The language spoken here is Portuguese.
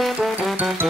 Música